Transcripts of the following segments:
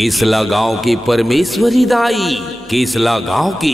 केसला गाँव की परमेश्वरी दाई, केसला गाँव की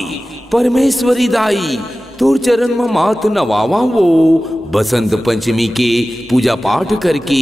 परमेश्वरी दाई। तोर चरण में मात नवावा वो बसंत पंचमी के पूजा पाठ करके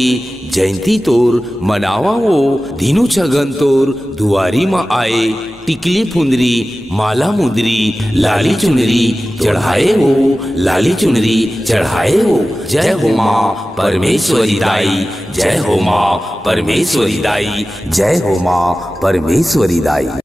जयंती तोर मनावा वो दिनु छगन तोर दुआरी में आए टिकली फुंदरी, माला मुंदरी, लाली चुनरी, चढ़ाए हो, लाली चुनरी, चढ़ाए हो। जय हो माँ परमेश्वरी दाई, जय हो माँ परमेश्वरी दाई, जय हो माँ परमेश्वरी दाई।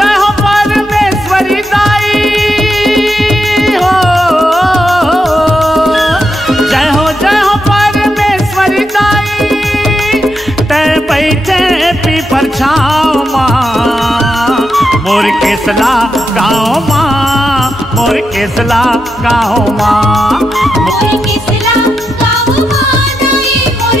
केसला गाँव माँ मोर केसला गाँव माँ। मोर किसला गाँव मानाई मोर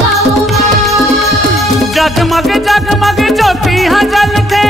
गाँव माँ। जगमग जगमग ज्योति हजल थे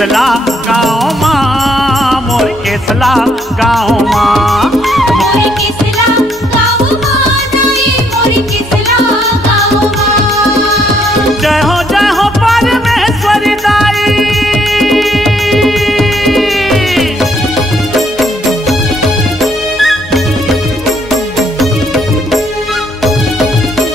केसला गाँव माँ मोर केसला गाँव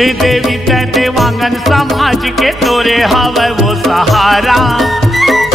कुल देवी तय देवांगन समाज के तोरे हव वो सहारा।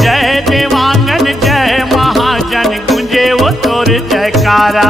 जय देवांगन जय महाजन गुंजे वो तोर जयकारा।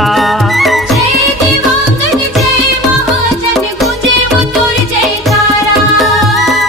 जय देवांगन जय महाजन गुंजे वो तोर जयकारा।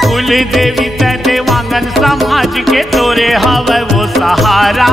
कुल देवी तय देवांगन समाज के तोरे हव वो सहारा।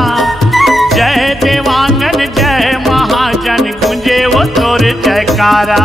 जय देवांगन जय महाजन गुंजे वो तोर जयकारा।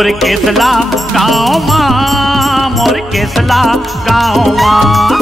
मोर केसला गाँव माँ मोर केसला गाँव माँ।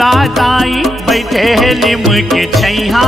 शीतला दाई बैठे लिम के छैहा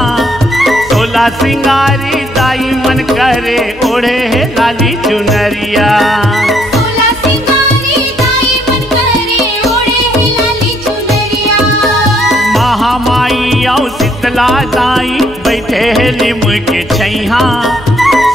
सोला सिंगारी दाई मन करे ओढ़े है लाली चुनरिया। सोला महामाई शीतला दाई बैठे लिम के छैहा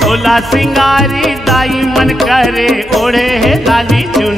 सोला सिंगारी दाई मन करे ओढ़े है लाली चुनरिया।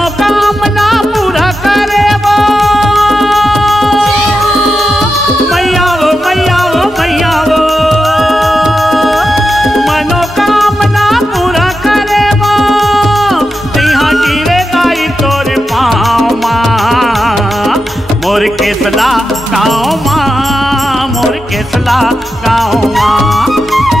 केसला गाँव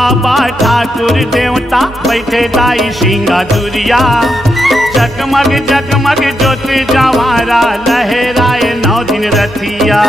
बाबा ठाकुर देवता बैठे दाई सिंगा दुरिया। जगमग जगमग ज्योति जवारा लहराए नौ दिन रथिया।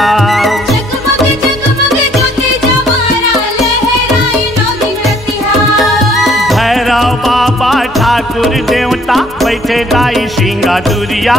भैरव बाबा ठाकुर देवता बैठे दाई सिंगा दुरिया।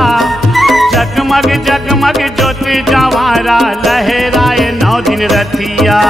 जगमग जगमग ज्योति जवारा लहराए नौ दिन रथिया।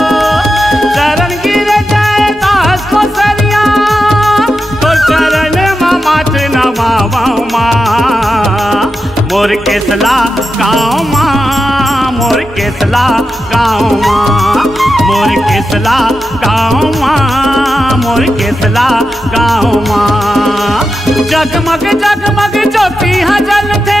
केसला गाँव माँ, मोर केसला गाँव माँ, मोर केसला गाँव माँ, मोर केसला गाँव माँ। जगमग जगमग ज्योति हजल थे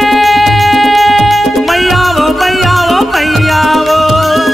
मैया वो मैया वो मैया वो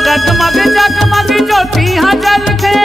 जगमग जगमग ज्योति हजल थे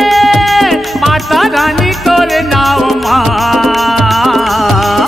माता रानी तोरे नाव माँ,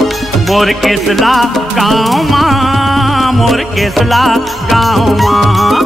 मोर केसला गाँव माँ। मोर केसला गाँव माँ।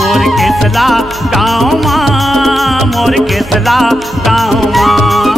मोर किसला गाँव माँ मोर केसला गाँव माँ।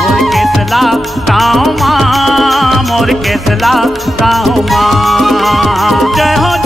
मोर केसला गाँव माँ मोर किसला गाँव माँ। जय हो